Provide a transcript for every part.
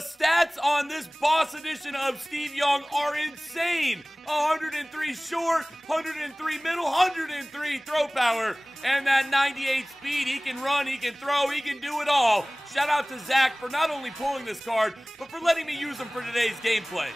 The stats on this boss edition of Steve Young are insane. 103 short, 103 middle, 103 throw power, and that 98 speed. He can run, he can throw, he can do it all. Shout out to Zach for not only pulling this card, but for letting me use him for today's gameplay.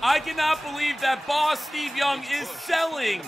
I cannot believe that boss Steve Young is selling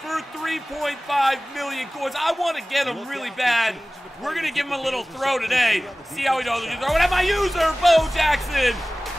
for 3.5 million coins. I want to get him really bad. We're going to give him a little throw today. See how he does. Throw it at my user, Bo Jackson,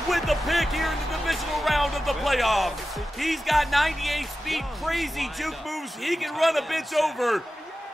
with the pick here in the divisional round of the playoffs. He's got 98 speed, crazy juke moves. He can run a bitch over.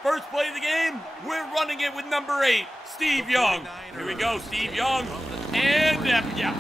First play of the game, we're running it with number eight, Steve Young. Here we go, Steve Young. And, uh, yeah,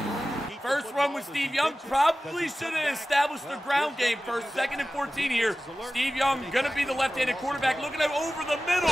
First run with Steve Young. Probably should have established the ground game first. Second and 14 here. Steve Young going to be the left-handed quarterback looking at over the middle.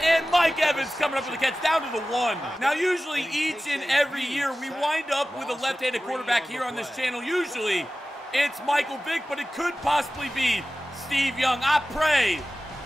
And Mike Evans coming up with the catch down to the one. Now, usually each and every year we wind up with a left-handed quarterback here on this channel. Usually it's Michael Vick, but it could possibly be Steve Young. I pray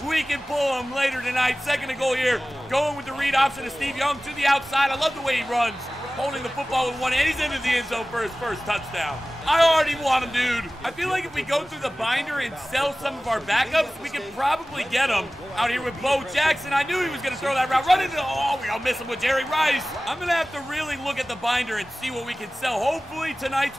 we can pull him later tonight. Second and goal here. Going with the read option of Steve Young to the outside. I love the way he runs holding the football with one hand. He's into the end zone his first touchdown. I already want him, dude. I feel like if we go through the binder and sell some of our backups, we could probably get him out here with Bo Jackson. I knew he was going to throw that route. Run into, oh, we're going to miss him with Jerry Rice. I'm going to have to really look at the binder and see what we can sell. Hopefully tonight's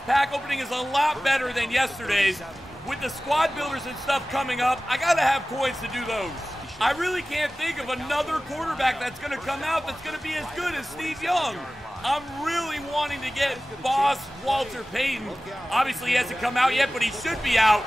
pack opening is a lot better than yesterday's. With the squad builders and stuff coming up, I got to have coins to do those. I really can't think of another quarterback that's going to come out that's going to be as good as Steve Young. I'm really wanting to get boss Walter Payton. Obviously, he hasn't come out yet, but he should be out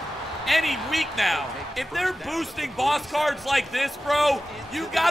any week now. If they're boosting boss cards like this, bro, you got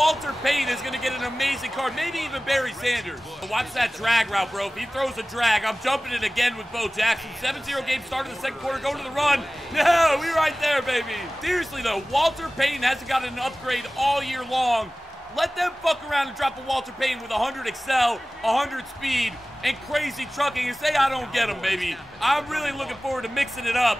Walter Payton is going to get an amazing card. Maybe even Barry Sanders. Watch that drag route, bro. If he throws a drag, I'm jumping it again with Bo Jackson. 7-0 game start of the second quarter. Going to the run. No, we right there, baby. Seriously, though, Walter Payton hasn't gotten an upgrade all year long. Let them fuck around and drop a Walter Payton with 100 excel, 100 speed, and crazy trucking and say I don't get them, baby. I'm really looking forward to mixing it up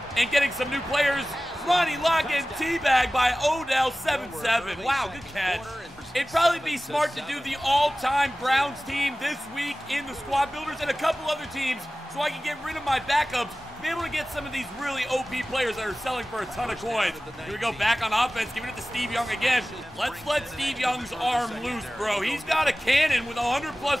and getting some new players. Ronnie Lockett teabag by Odell 7-7. Wow, good catch. It'd probably be smart to do the all-time Browns team this week in the squad builders and a couple other teams so I can get rid of my backups be able to get some of these really OP players that are selling for a ton of coins. Here we go, back on offense, giving it to Steve Young again. Let's let Steve Young's arm loose, bro. He's got a cannon with 100-plus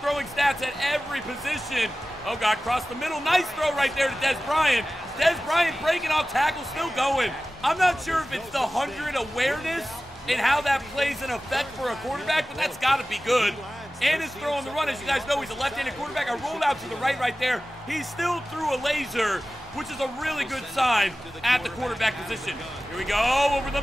throwing stats at every position. Oh, God, cross the middle. Nice throw right there to Dez Bryant. Dez Bryant breaking off tackle, still going. I'm not sure if it's the 100 awareness and how that plays an effect for a quarterback, but that's got to be good and is throwing the run. As you guys know, he's a left-handed quarterback. I rolled out to the right right there. He still threw a laser which is a really good sign at the quarterback position. Here we go, over the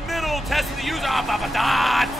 middle, testing the user. Ah, Papa Dot!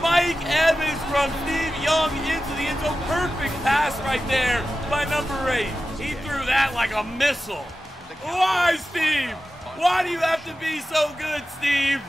Mike Evans from Steve Young into the end zone. Perfect pass right there by number eight. He threw that like a missile. Why, Steve? Why do you have to be so good, Steve?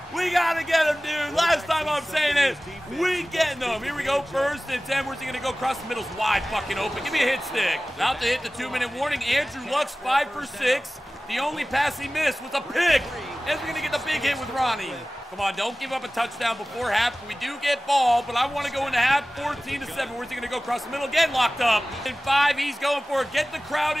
We gotta get him, dude. Last time I'm saying it, we getting them. Here we go, first and 10. Where's he gonna go? Across the middle's wide fucking open. Give me a hit stick. About to hit the two-minute warning. Andrew Luck's five for six. The only pass he missed was a pick. And we're gonna get the big hit with Ronnie. Come on, don't give up a touchdown before half. We do get ball, but I want to go into half 14 to 7. Where's he gonna go across the middle? Again locked up. In five, he's going for it. Get the crowd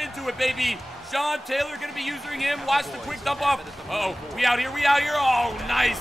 into it, baby. Sean Taylor going to be using him. Watch the quick dump off. Uh oh we out here, we out here. Oh, nice.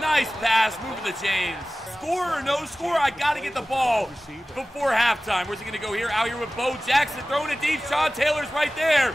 Nice pass, moving the chains. Score or no score, I got to get the ball before halftime. Where's he going to go here? Out here with Bo Jackson, throwing it deep. Sean Taylor's right there,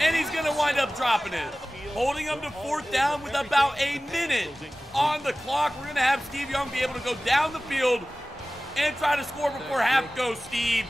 and he's going to wind up dropping it. Holding him to fourth down with about a minute on the clock. We're going to have Steve Young be able to go down the field and try to score before half goes, Steve.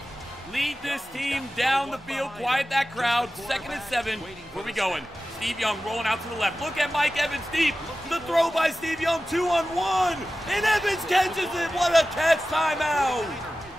Lead this team down the field, quiet that crowd. Second and seven. Where we going? Steve Young rolling out to the left. Look at Mike Evans deep. The throw by Steve Young, two on one. And Evans catches it. What a catch timeout.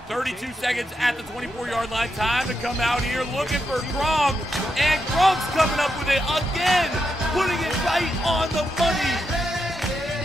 32 seconds at the 24-yard line. Time to come out here looking for Gronk. And Gronk's coming up with it again, putting it right on the money.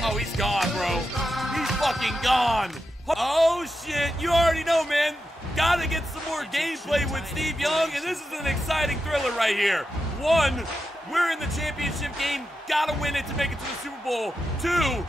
Oh, he's gone, bro. He's fucking gone. Oh, shit. You already know, man. Gotta get some more gameplay with Steve Young, and this is an exciting thriller right here. One, we're in the championship game. Gotta win it to make it to the Super Bowl. Two,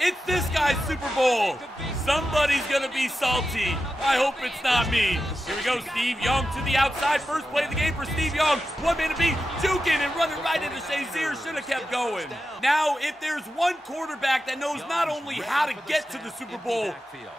It's this guy's Super Bowl. Somebody's going to be salty. I hope it's not me. Here we go, Steve Young to the outside. First play of the game for Steve Young. One man to beat, juking and running right into Shazier. Should have kept going. Now, if there's one quarterback that knows not only how to get to the Super Bowl,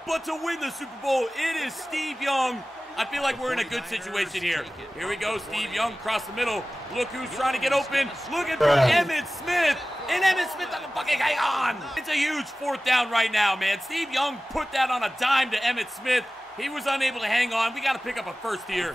but to win the Super Bowl, it is Steve Young. I feel like we're in a good situation here. Here we go, Steve Young across the middle. Look who's trying to get open. Looking for Emmitt Smith. And Emmitt Smith doesn't fucking hang on. It's a huge fourth down right now, man. Steve Young put that on a dime to Emmitt Smith. He was unable to hang on. We got to pick up a first here.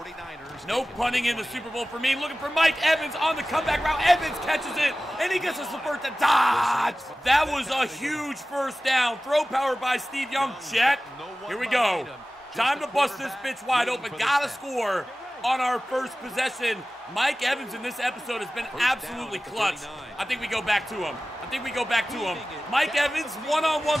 No punting in the Super Bowl for me. Looking for Mike Evans on the comeback route. Evans catches it, and he gets us the first to dodge. That was a huge first down. Throw power by Steve Young. Jet. Here we go. Time to bust this bitch wide open. Gotta score on our first possession. Mike Evans in this episode has been absolutely clutch. I think we go back to him. I think we go back to him. Mike Evans, one-on-one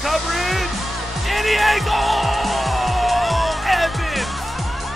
coverage. And he! Evans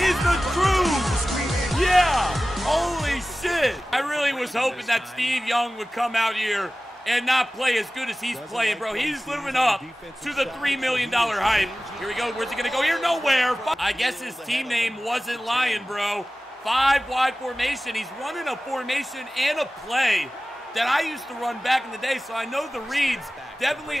is the truth. Yeah. Holy shit. I really was hoping that Steve Young would come out here and not play as good as he's playing, bro. He's living up to the $3 million hype. Here we go. Where's he going to go here? Nowhere. I guess his team name wasn't lying, bro. Five wide formation. He's running a formation and a play that I used to run back in the day, so I know the reads. Definitely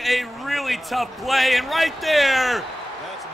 a really tough play. And right there,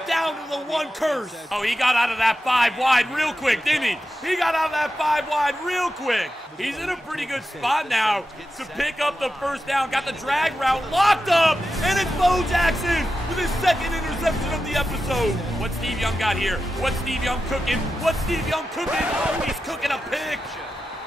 down to the one curse. Oh, he got out of that five wide real quick, didn't he? He got out of that five wide real quick. He's in a pretty good spot now to pick up the first down. Got the drag route locked up, and it's Bo Jackson with his second interception of the episode. What Steve Young got here? What Steve Young cooking? What Steve Young cooking? Oh, he's cooking a pick.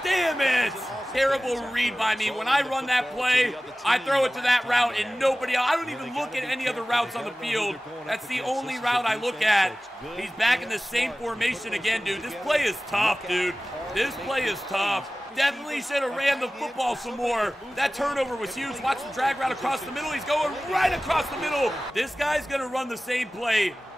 Damn it! Terrible read by me. When I run that play, I throw it to that route and nobody else. I don't even look at any other routes on the field. That's the only route I look at. He's back in the same formation again, dude. This play is tough, dude. This play is tough. Definitely should have ran the football some more. That turnover was huge. Watch the drag route across the middle. He's going right across the middle. This guy's going to run the same play,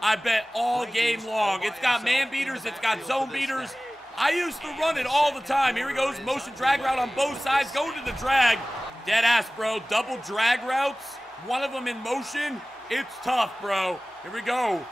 I bet, all game long. It's got man beaters. It's got zone beaters. I used to run it all the time. Here he goes, motion drag route on both sides, going to the drag. Dead ass, bro. Double drag routes, one of them in motion. It's tough, bro. Here we go.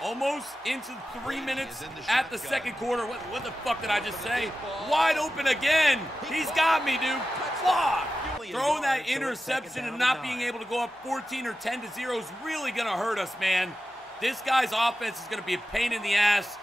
Almost into three minutes at the second quarter. What, what the fuck did I just say? Wide open again. He's got me, dude. Fuck. Throwing that interception and not being able to go up 14 or 10 to 0 is really going to hurt us, man. This guy's offense is going to be a pain in the ass.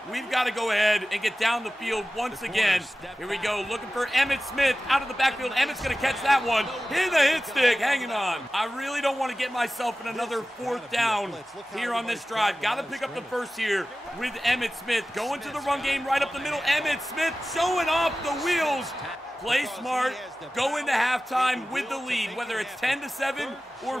We've got to go ahead and get down the field once again. Here we go, looking for Emmitt Smith out of the backfield. Emmitt's going to catch that one. Hit the hit stick, hanging on. I really don't want to get myself in another fourth down here on this drive. Got to pick up the first here with Emmitt Smith. Going to the run game right up the middle. Emmitt Smith showing off the wheels play smart, go into halftime with the lead, whether it's 10 to 7 or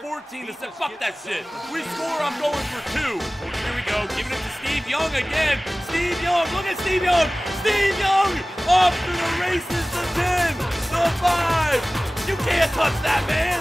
14 to 7. Fuck that shit. We score, I'm going for two. Here giving it to Steve Young again. Steve Young, look at Steve Young. Steve Young off to the races to 10, to 5. You can't touch that, man.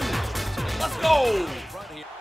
Let's go.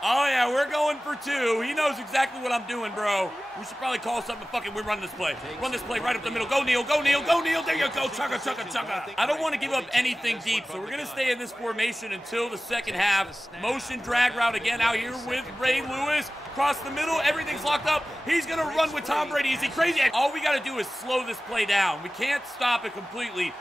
Oh, yeah, we're going for two. He knows exactly what I'm doing, bro. We should probably call something. Fucking, we run this play. Run this play right up the middle. Go, Neil. Go, Neil. Go, Neil. There you go. Chugga, chugga, chugga. I don't want to give up anything deep, so we're going to stay in this formation until the second half. Motion drag route again out here with Ray Lewis. Across the middle. Everything's locked up. He's going to run with Tom Brady. Is he crazy? All we got to do is slow this play down. We can't stop it completely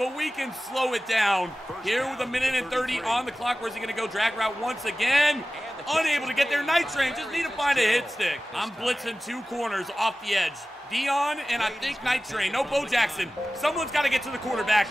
but we can slow it down. Here with a minute and 30 on the clock. Where's he going to go? Drag route once again. Unable to get there. Night Train just need to find a hit stick. I'm blitzing two corners off the edge. Deion and I think Night Train. No, Bo Jackson. Someone's got to get to the quarterback.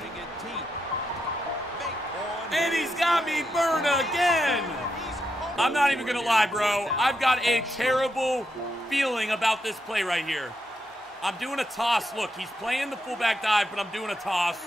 And he's got me burned again. I'm not even going to lie, bro. I've got a terrible feeling about this play right here. I'm doing a toss. Look, he's playing the fullback dive, but I'm doing a toss.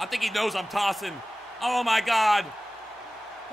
I think he knows I'm tossing. Oh my God.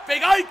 Fake Ike.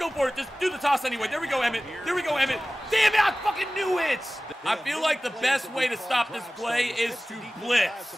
Go for it. Just do the toss anyway. There we go, Emmitt. There we go, Emmitt. Damn it, I fucking knew it. I feel like the best way to stop this play is to blitz.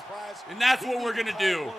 And that's what we're going to do.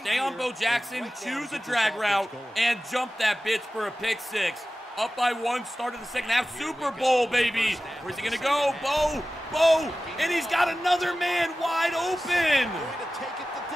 Stay on Bo Jackson, choose a drag route, and jump that bitch for a pick six. Up by one, start of the second half. Super Bowl, baby. Where's he gonna go? Bo, Bo, and he's got another man wide open.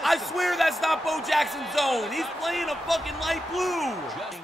I swear that's not Bo Jackson's zone. He's playing a fucking light blue.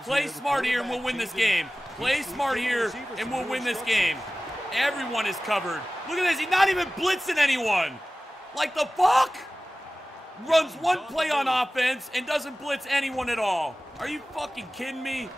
Play smart here and we'll win this game. Play smart here and we'll win this game. Everyone is covered. Look at this. He's not even blitzing anyone. Like the fuck? Runs one play on offense and doesn't blitz anyone at all. Are you fucking kidding me?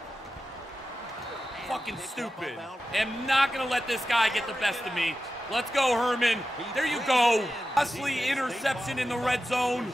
Fucking stupid. Am not gonna let this guy get the best of me. Let's go, Herman. There you go. Costly interception in the red zone.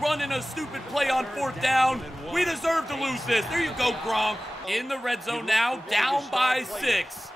Running a stupid play on fourth down. We deserve to lose this. There you go, Gronk. In the red zone now, down by six.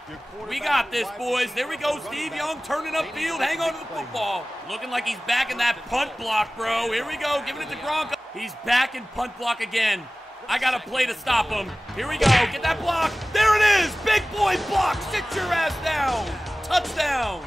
We got this, boys. There we go. Steve Young turning upfield. Hang on to the football. Looking like he's back in that punt block, bro. Here we go. Giving it to Gronk. He's back in punt block again. I got a play to stop him. Here we go. Get that block. There it is. Big boy block. Sit your ass down. Touchdown.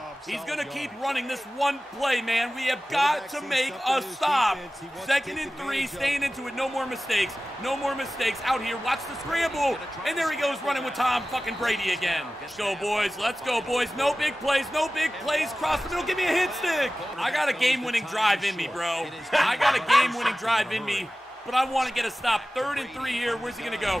He's going to keep running this one play, man. We have got to make a stop. Second and three, staying into it. No more mistakes. No more mistakes out here. Watch the scramble. And there he goes running with Tom fucking Brady again. Let's go, boys. Let's go, boys. No big plays. No big plays. Cross the middle. Give me a hit stick. I got a game-winning drive in me, bro. I got a game-winning drive in me but I want to get a stop. Third and three here. Where's he going to go?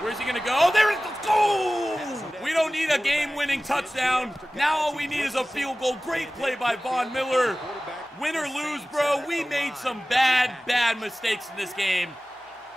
Where's he going to go? Oh, there it is. Go! We don't need a game-winning touchdown. Now all we need is a field goal. Great play by Von Miller. Win or lose, bro, we made some bad, bad mistakes in this game.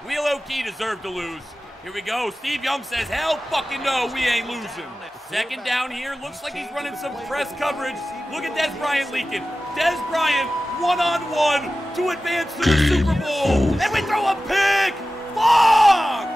We low-key deserve to lose. Here we go. Steve Young says, hell fucking no, we ain't losing. Second down here. Looks like he's running some press coverage. Look at Dez Bryant leaking. Dez Bryant one-on-one to advance to the Super Bowl. And we throw a pick. Fuck!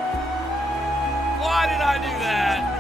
Why did I do that?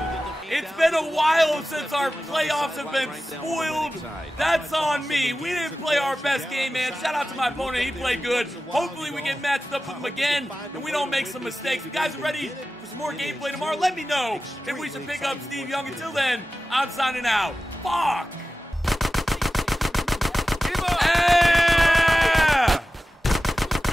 It's been a while since our playoffs have been spoiled. That's on me. We didn't play our best game, man. Shout out to my opponent. He played good. Hopefully we get matched up with him again and we don't make some mistakes. you guys are ready for some more gameplay tomorrow, let me know if we should pick up Steve Young. Until then, I'm signing out. Fuck!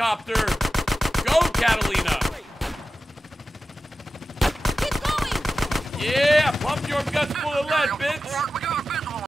Helicopter! Go, Catalina! Keep going! Yeah, pump your guts full of lead, bitch!